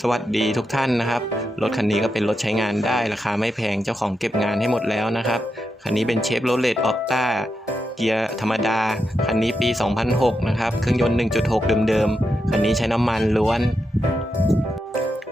สวัสดีทุกท่านนะครับ รถคันนี้ก็เป็นรถใช้งานได้ราคาไม่แพงเจ้าของเก็บงานให้หมดแล้วนะครับ คันนี้เป็นเชฟโรเลตออฟต้าเกียร์ธรรมดา คันนี้ปี 2006 นะครับ เครื่องยนต์ 1.6 เดิมๆ คันนี้ใช้น้ำมันล้วน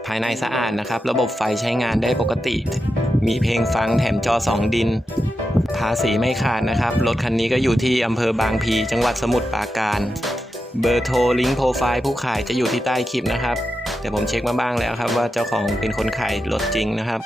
ภายในสะอาดนะครับ ระบบไฟใช้งานได้ปกติ มีเพลงฟังแถมจอ 2 ดิน ภาษีไม่ขาดนะครับ รถคันนี้ก็อยู่ที่อำเภอบางพี จังหวัดสมุทรปราการ เบอร์โทรลิงก์โปรไฟล์ผู้ขายจะอยู่ที่ใต้คลิปนะครับ แต่ผมเช็คมาบ้างแล้วครับ ว่าเจ้าของเป็นคนขายรถจริงนะครับ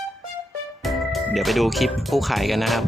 เดี๋ยวไปดูคลิปผู้ขายกันนะครับ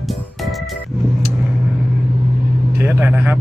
เทสหน่อยนะครับ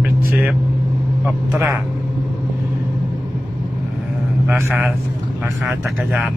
เป็นเชฟออปตราราคาราคาจักรยาน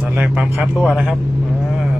ตอนแรกปั๊มคัดรั่วนะครับอ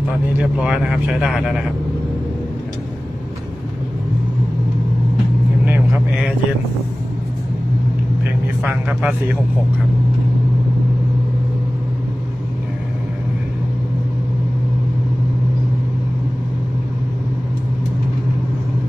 ตอนนี้เรียบร้อยนะครับ ใช้ได้แล้วนะครับนิ่มๆครับแอร์เย็น เพลงมีฟัง ครับภาษี66ครับอ่า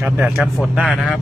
กันแดดกันฝนได้นะครับ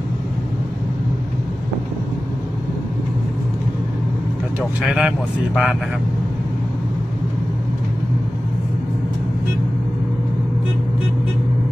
กระจกใช้ได้หมดสี่บานนะครับ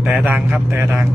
แต่ดังครับแต่ดัง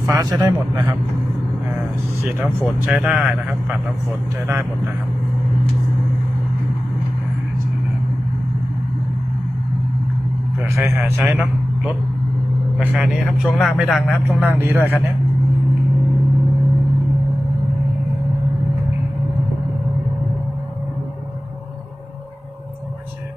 ฟฟ้าใช้ได้หมดนะครับฉีดน้ำฝนใช้ได้นะครับ ปัดน้ำฝนใช้ได้หมดนะครับเผื่อใครหาใช้เนาะรถราคานี้ครับช่วงล่างไม่ดังนะครับ ช่วงล่างดีด้วยคันนี้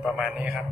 ประมาณนี้ครับ